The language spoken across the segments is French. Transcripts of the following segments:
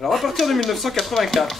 Alors à partir de 1984,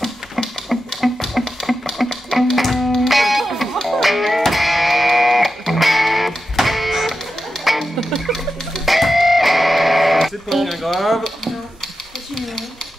c'est pas bien grave.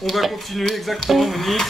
On va continuer exactement, Monique.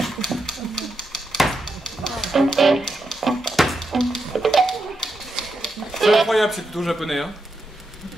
C'est incroyable, c'est plutôt japonais. Hein.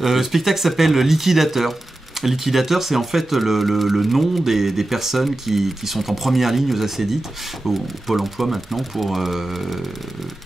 Euh, le spectacle s'appelle Liquidateur. Liquidateur, c'est en fait le, le- le nom des, des personnes qui, qui sont en première ligne aux ACDIT, au Pôle emploi maintenant, pour, euh,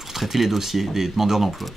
pour traiter les dossiers des demandeurs d'emploi.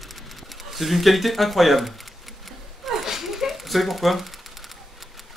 C'est d'une qualité incroyable. Vous savez pourquoi?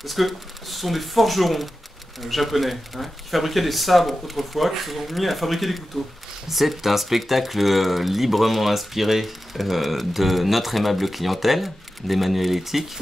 Parce que ce sont des forgerons euh, japonais hein, qui fabriquaient des sabres autrefois, qui se sont mis à fabriquer des couteaux. C'est un spectacle euh, librement inspiré euh, de notre aimable clientèle, d'Emmanuel Éthique,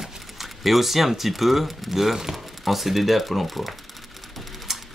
et aussi un petit peu de en CDD à Pôle emploi.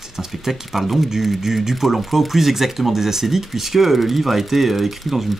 C'est un spectacle qui parle donc du, du- du Pôle emploi, ou plus exactement des acédiques, puisque le livre a été euh, écrit dans une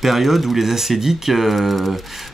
période où les acédiques euh,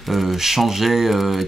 euh, changeaient. euh,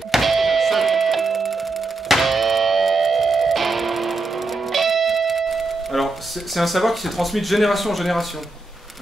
Alors, c'est c'est un savoir qui s'est transmis de génération en génération.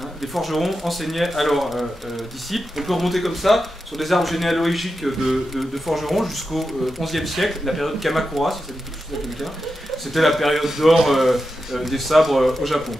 Hein, les forgerons enseignaient à leurs euh, euh, disciples. On peut remonter comme ça sur des arbres généalogiques de, forgerons jusqu'au euh, XIe siècle, la période Kamakura, si ça dit quelque chose quelqu'un. C'était la période d'or euh, euh, des sabres euh, au Japon.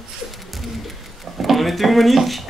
On était où, Monique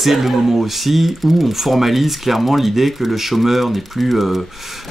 C'est le moment aussi où on formalise clairement l'idée que le chômeur n'est plus euh,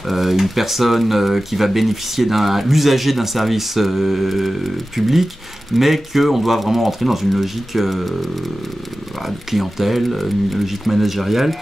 euh, une personne euh, qui va bénéficier d'un l'usager d'un service euh, public, mais qu'on doit vraiment rentrer dans une logique euh, de clientèle, une logique managériale.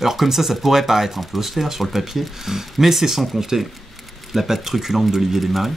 Alors comme ça, ça pourrait paraître un peu austère sur le papier, mais c'est sans compter la patte truculente d'Olivier Desmarais,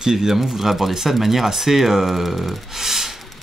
qui évidemment voudrait aborder ça de manière assez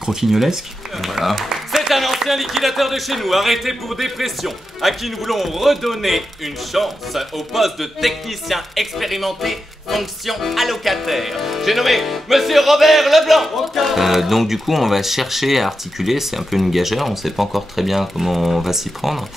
croquignolesque. Voilà. C'est un ancien liquidateur de chez nous, arrêté pour dépression, à qui nous voulons redonner une chance au poste de technicien expérimenté, fonction allocataire. J'ai nommé Monsieur Robert Leblanc. Euh, donc du coup, on va chercher à articuler, c'est un peu une gageure, on ne sait pas encore très bien comment on va s'y prendre,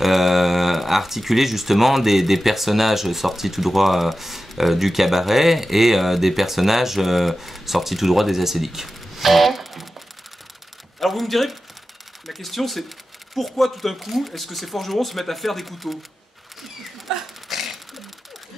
euh, à articuler justement des, des personnages sortis tout droit euh, du cabaret et euh, des personnages euh, sortis tout droit des acédiques. Alors vous me direz, la question c'est pourquoi tout d'un coup est-ce que ces forgerons se mettent à faire des couteaux?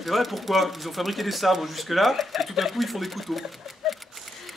C'est vrai, pourquoi? Ils ont fabriqué des sabres jusque-là, et tout d'un coup ils font des couteaux.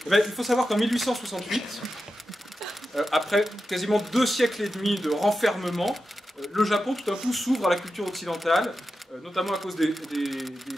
Eh ben, il faut savoir qu'en 1868, euh, après quasiment deux siècles et demi de renfermement, euh, le Japon tout d'un coup s'ouvre à la culture occidentale, euh, notamment à cause des,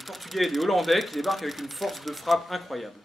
Portugais et des Hollandais qui débarquent avec une force de frappe incroyable.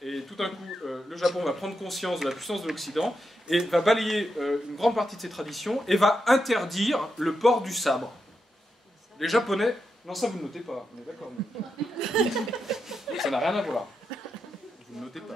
Et tout d'un coup, euh, le Japon va prendre conscience de la puissance de l'Occident et va balayer euh, une grande partie de ses traditions et va interdire le port du sabre. Les Japonais... Non, ça vous ne notez pas, on est d'accord. mais- ça n'a rien à voir. Vous ne notez pas.